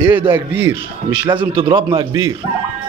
إيه ده يا كبير؟ مش لازم تضربنا يا كبير.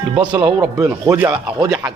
البصل اهو ربنا. خد يا خد يا حاج.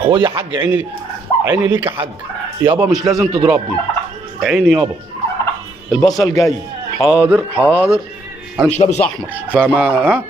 خد يا حاج عيني عيني ليك يا حاج. يابا مش لازم تضربني. عيني يابا. البصل جاي. حاضر حاضر. أنا مش لابس أحمر. فما ها؟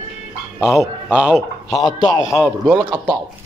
أهو أهو. هقطعه حاضر. بيقول لك قطعه.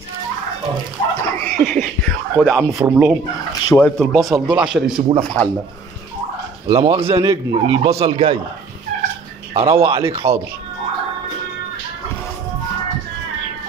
خد يا عم فرم لهم شوية البصل دول عشان يسيبونا في حالنا. لا مؤاخذة يا نجم البصل جاي. أروق عليك حاضر.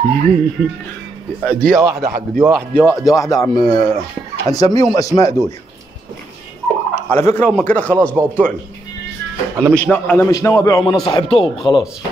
دقيقة واحدة يا حاج واحدة, دي واحدة يا عم. هنسميهم أسماء دول. على فكرة هم كده خلاص بقوا بتوعي. أنا مش نا... أنا مش ناوي أبيعهم أنا صاحبتهم خلاص.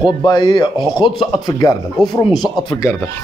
خد بقى إيه خد سقط في الجردل أفرم وسقط في الجردل.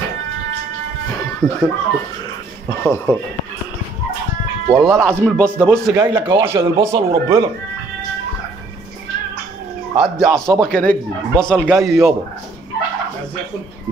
والله العظيم البص ده بص جاي لك أهو عشان البصل وربنا. عدي أعصابك يا نجم البصل جاي يابا.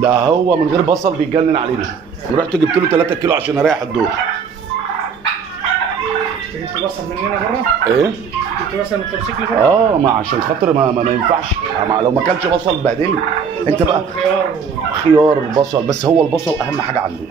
ده هو من غير بصل بيتجنن علينا. أنا رحت جبت له 3 كيلو عشان أريح الدور. جبت بصل مننا بره إيه؟ جبت بصل من الترسيكل بره آه ما عشان خاطر ما, ما, ما ينفعش. ما لو ما كانش بصل بهدلني أنت بقى خيار خيار بصل بس هو البصل أهم حاجة عنده.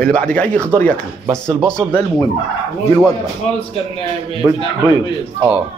اللي بعد جاي خضار ياكله. بس البصل ده المهم. دي الوجبة. خالص كان بيض. بيض. آه.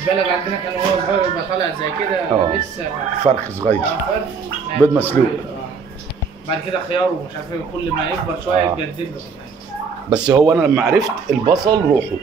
البلد عندنا كان هو صغير يبقى طالع زي كده آه. لسه فرخ صغير. آه، فرد. بيض مسلوق. بعد كده خيار ومش عارف إيه كل ما يكبر شوية آه. يتجدد له بس هو أنا لما عرفت البصل روحه.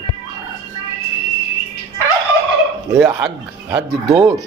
إيه يا حاج؟ هدي الدور.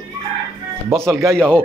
البصل جاي أهو.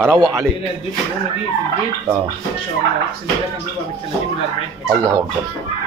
أروق عليك. هنا الديك الرومي دي في البيت. آه. ما شاء الله. أقسم بالله كان بيبقى من 30 ل 40 كده. الله اكبر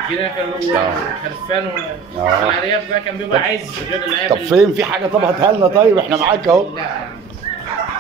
كده كان هو آه. خرفان و- آه. بقى كان بيبقى عايز. غير الأيام طب فين في حاجة طب هاتها لنا طيب؟ إحنا معاك أهو. لا.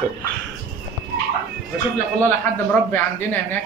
بشوف لك والله لحد مربي عندنا هناك.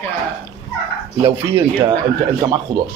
لو في انت انت انت معاك خضار.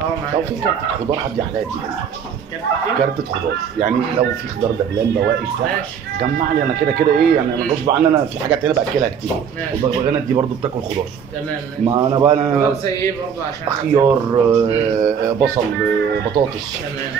آه لو في معايا كارتة خضار هدي عليها دي كتير. كارتة خضار. يعني لو في خضار دبلان بواقي بتاع. ماشي. جمع لي أنا كده كده إيه يعني أنا غصب عني أنا في حاجات هنا بأكلها كتير. ماشي. والبغبغانات دي برضو بتاكل خضار. تمام ما أنا بقى أنا زي إيه برضه؟ عشان خيار آه، بصل آه، بطاطس تمام.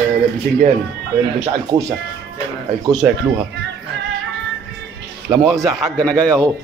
آه، بتنجان آه، بتاع الكوسة. تمام. الكوسة ياكلوها. لا مؤاخذة يا حاج أنا جاي أهو.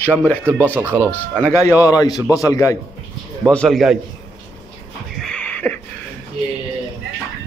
شم ريحة البصل خلاص. أنا جاي اهو يا ريس البصل جاي. بصل جاي.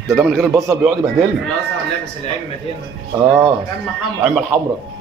ده ده من غير البصل بيقعد يبهدلنا الازهر لابس العمه دي آه. عمه حمرا عم الحمراء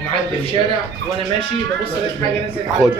ومعدي في شارع وأنا ماشي ببص لقيت حاجة نزلت خد.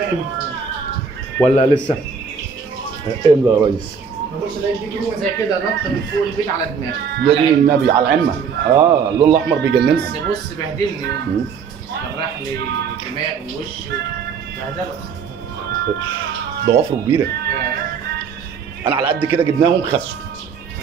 ولا لسه؟ املى يا ريس. ببص لقيت دي جروه زي كده نط من فوق البيت على دماغي. يا دين النبي على العمة. آه اللون الأحمر بس بيجننها بص بهدلني. جرح لي دماغي ووشي بهدله ضوافره كبيرة. أنا على قد كده جبناهم خسوا.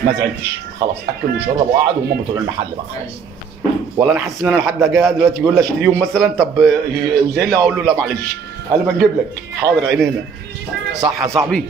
ما زعلتش. خلاص اكل وشرب وقعد وهم بتوع المحل بقى. خلاص ولا أنا حاسس إن أنا لحد جاي دلوقتي بيقول لي اشتريهم مثلا طب وزي لي أقول له لا معلش. قال لي ما نجيب لك. حاضر عينينا. صح يا صاحبي.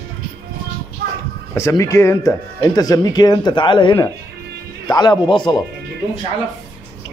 أسميك إيه أنت؟ أنت سميك إيه أنت؟ تعالى هنا. تعالى يا أبو بصلة. ما بيدومش علف.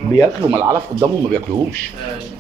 بياكلوا ما العلف قدامهم ما بياكلوهوش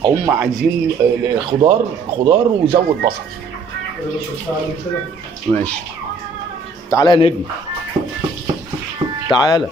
هم عايزين آه، خضار خضار وزود بصل. ماشي. تعالى يا نجم. تعالى.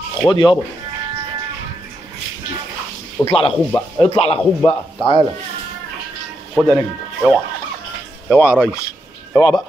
خد يابا. اطلع لأخوك بقى. اطلع لأخوك بقى. تعالى. خد يا نجم. اوعى. اوعى يا ريس. اوعى بقى.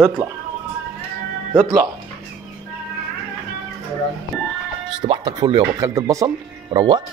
اطلع. اطلع. استباحتك فل يابا خلت البصل. روقت.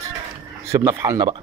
سيبنا في حالنا بقى.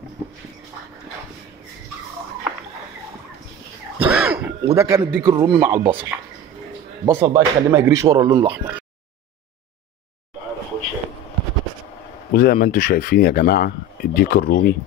وده كان الديك الرومي مع البصل. البصل بقى يخليه ما يجريش ورا اللون الأحمر. وزي ما أنتم شايفين يا جماعة الديك الرومي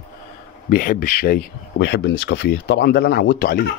بيحب الشاي وبيحب النسكافيه. طبعا ده اللي أنا عودته عليه.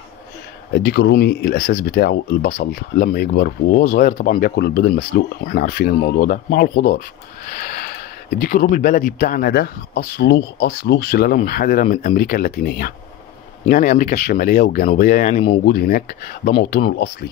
الديك الرومي الأساس بتاعه البصل لما يكبر. وهو صغير طبعا بياكل البيض المسلوق. وإحنا عارفين الموضوع ده مع الخضار. الديك الرومي البلدي بتاعنا ده أصله أصله سلالة منحدرة من أمريكا اللاتينية. يعني أمريكا الشمالية والجنوبية يعني موجود هناك ده موطنه الأصلي.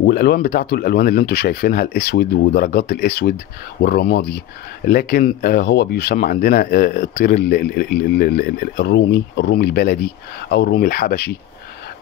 والألوان بتاعته الألوان اللي أنتم شايفينها الأسود ودرجات الأسود والرمادي. لكن آه، هو بيسمى عندنا آه، الطير ال- ال- ال- ال- ال- ال- الرومي الرومي البلدي أو الرومي الحبشي.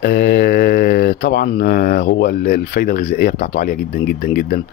آه، طبعا آه، هو ال- الفايدة الغذائية بتاعته عالية جدا جدا جدا.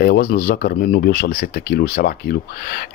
آه، وزن الذكر منه بيوصل ل 6 كيلو ل 7 كيلو.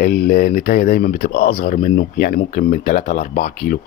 النتاية دايما بتبقى أصغر منه يعني ممكن من 3 ل 4 كيلو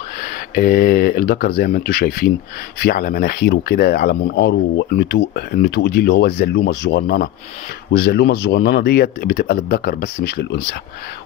الذكر زي ما أنتم شايفين في على مناخيره كده على منقاره نتوء النتوء دي اللي هو الزلومة الصغننة. والزلومة الصغننة ديت بتبقى للذكر بس مش للأنثى.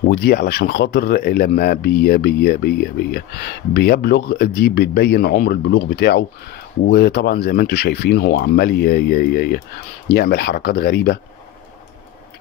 ودي علشان خاطر لما بي بي بي بي بيبلغ دي بتبين عمر البلوغ بتاعه. وطبعا زي ما أنتم شايفين هو عمال يعمل حركات غريبة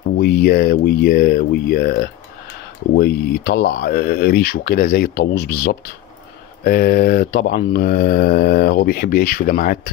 وي وي وي ويطلع ريشه كده زي الطاووس بالظبط. آه، طبعا آه، هو بيحب يعيش في جماعات.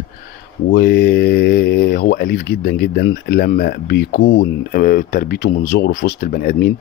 وهو أليف جدا جدا لما بيكون آه، تربيته من صغره في وسط البني آدمين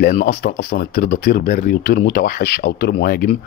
لأن أصلا أصلا الطير ده طير بري وطير متوحش أو طير مهاجم.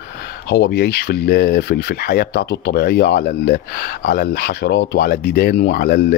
هو بيعيش في في ال- في الحياة بتاعته الطبيعية على على الحشرات وعلى الديدان وعلى ال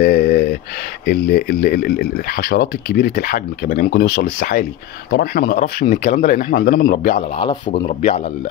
ال ال ال ال الحشرات الكبيرة الحجم كمان يعني ممكن يوصل للسحالي. طبعا إحنا ما نقرفش من الكلام ده لأن إحنا عندنا بنربيه على العلف وبنربيه على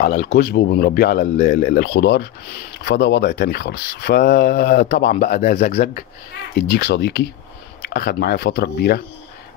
على الكزب وبنربيه على ال- ال- الخضار فده وضع تاني خالص. فطبعا بقى ده زجزج. اديك صديقي أخد معايا فترة كبيرة.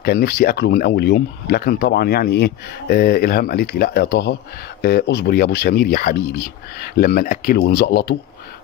كان نفسي أكله من أول يوم لكن طبعا يعني إيه آه إلهام قالت لي لا يا طه آه اصبر يا أبو سمير يا حبيبي. لما نأكله ونزقلطه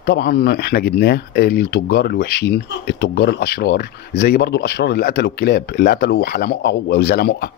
طبعا إحنا جبناه آه، للتجار الوحشين التجار الأشرار زي برضو الأشرار اللي قتلوا الكلاب اللي قتلوا حلمقة وزلمقة.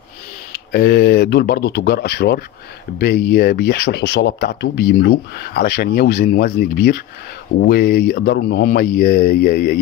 دول برضو تجار أشرار بي بيحشوا الحصالة بتاعته بيملوه علشان يوزن وزن كبير ويقدروا إن هم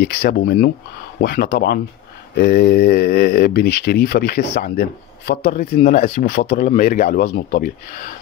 يكسبوا منه وإحنا طبعا آه، بنشتريه فبيخس عندنا فاضطريت إن أنا أسيبه فترة لما يرجع لوزنه الطبيعي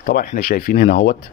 طبعا إحنا شايفين هنا أهوت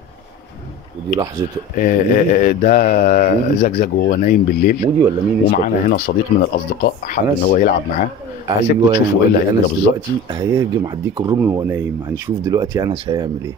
ودي لحظه آه، آه، آه، ده؟ زجزج وهو نايم بالليل مودي ولا مين ومعانا؟ هنا صديق من الأصدقاء حابب إن. هو يلعب معاه عايزكم أيوه تشوفوا إيه اللي انس بالظبط دلوقتي هيهجم على الديك الرومي وهو نايم. هنشوف دلوقتي انس هيعمل إيه؟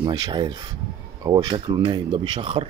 مش عارف. هو شكله نايم. ده بيشخر؟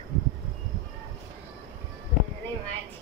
أنا نايم عادي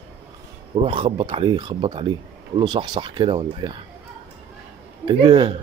روح خبط عليه خبط عليه. قول له صح صح كده ولا إيه إيه؟ ده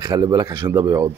خلي بالك عشان ده بيعض.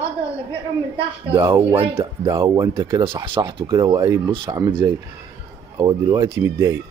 بيقعد ولا بيقرب من تحت ده هو؟ انت ده هو انت كده صحصحته كده وقايم بص عامل زي هو دلوقتي متضايق.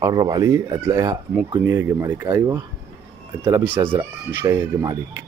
قرب عليه هتلاقيها ممكن يهجم عليك. أيوه. انت لابس أزرق مش هيهجم عليك.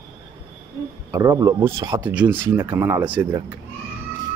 قرب له. بص حاطط جون سينا كمان على صدرك.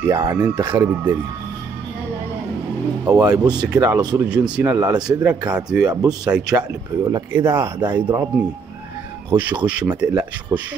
يعني انت خارب الدنيا. هو هيبص كده على صورة جون سينا اللي على صدرك هتبص هيتشقلب. يقول لك إيه ده؟ ده هيضربني. خش خش ما تقلقش خش.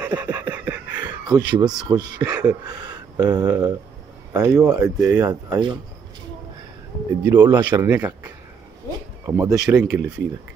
خش بس خش. آه أيوه إيه هت- أيوه. اديله قول له هشرنكك. إيه؟ هما ده شرينك اللي في إيدك.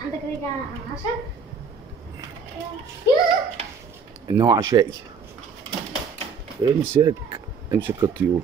عندك رجع عشاء؟ إن هو عشائي. امسك امسك الطيور.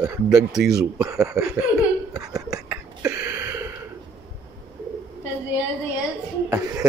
ده تيزو.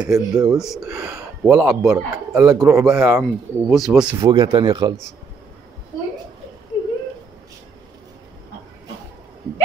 ده بص ولا عبرك قال لك روح بقى يا عم. وبص بص في وجهة تانية خالص.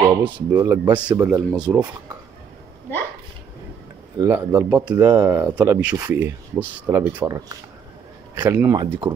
بص بيقول لك بس بدل مظروفك. ده؟ لا ده البط ده طلع بيشوف في إيه. بص طلع بيتفرج. خلينا مع الديك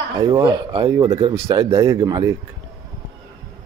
على أيوه أيوه ده كده مستعد هيهجم عليك.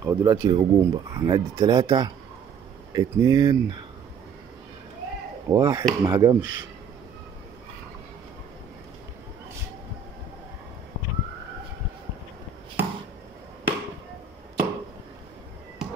هو دلوقتي الهجوم بقى. هنعد تلاتة اتنين واحد ما هجمش.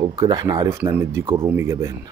وبكده إحنا عرفنا إن الديك الرومي جبان.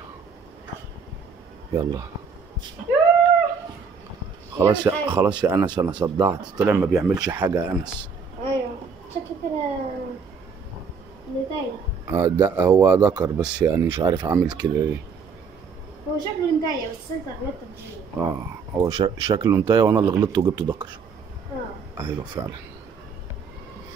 يلا. خلاص يا خلاص يا أنس أنا صدعت. طلع ما بيعملش حاجة يا أنس. أيوه. شكله كده نتاية آه، ده هو ذكر بس يعني مش عارف عامل كده ليه. هو شكله انتهى بس أنت غلطت فيه آه هو. شكله انتهى وأنا اللي غلطت وجبت دكر آه. أيوه فعلا.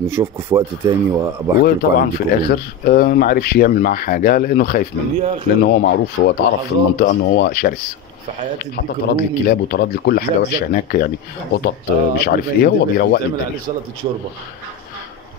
نشوفكم في وقت تاني عن وطبعا في. الآخر آه، ما عرفش يعمل معاه حاجة لأنه خايف منه. لأن هو معروف هو اتعرف في. المنطقة ان هو شرس. في حياة حتى طرد لي الكلاب وطرد لي كل حاجة وحشة هناك يعني قطط آه، مش عارف إيه هو بيروق لي الدنيا. سلطة شوربة.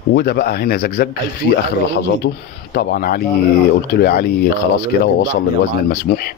وده بقى هنا زجزج في آخر. لحظاته. طبعا علي قلت له يا علي خلاص كده هو وصل للوزن. المسموح.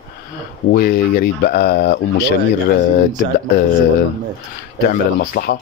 ويا ريت بقى أم سمير آه، تبدأ آه، تعمل المصلحة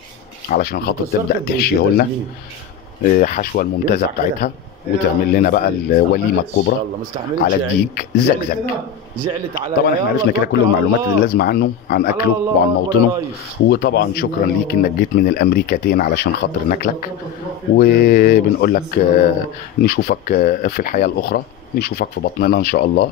علشان خاطر تبدأ تحشيه لنا. حشوة الممتازة بتاعتها. وتعمل لنا بقى الوليمة الكبرى على الديك زجزج طبعا إحنا عرفنا كده كل المعلومات اللي لازمه عنه عن أكله وعن موطنه. وطبعا شكرا ليك إنك جيت من الأمريكتين علشان خاطر ناكلك. وبنقول لك نشوفك في الحياة الأخرى. نشوفك في بطننا إن شاء الله.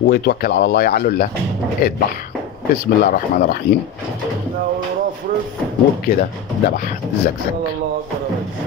وتوكل على الله يا علولة اذبح. بسم الله الرحمن الرحيم. وبكده ذبح زجزج.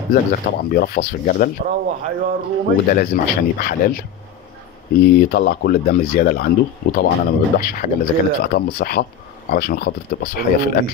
زجزج طبعا بيرفص في الجردل. وده لازم عشان يبقى حلال. يطلع كل الدم الزيادة اللي عنده. وطبعا أنا ما بذبحش حاجة إلا إذا كانت في أتم صحه علشان خاطر تبقى صحية في الأكل.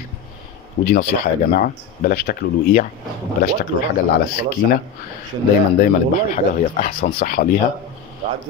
ودي نصيحة يا جماعة. بلاش تاكلوا الوقيع. بلاش تاكلوا الحاجة اللي على السكينة. دايما دايما اذبحوا الحاجة وهي في أحسن صحة ليها.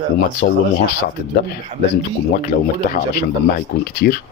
وما تصوموهاش ساعة الذبح. لازم تكون واكلة ومرتاحة علشان دمها يكون كتير.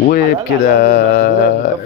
وبكده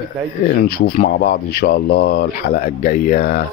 نشوف مع بعض إن شاء الله الحلقة الجاية.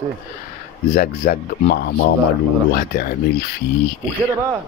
زجزج مع ماما لولو هتعمل فيه إيه. وكده بقى.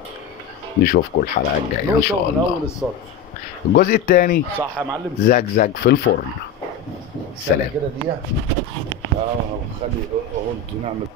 نشوفكم الحلقة الجاية إن شاء الله. الجزء الثاني صح يا معلم. زجزج في الفرن. سلام. كده دقيقة. آه خلي أهو نعمل.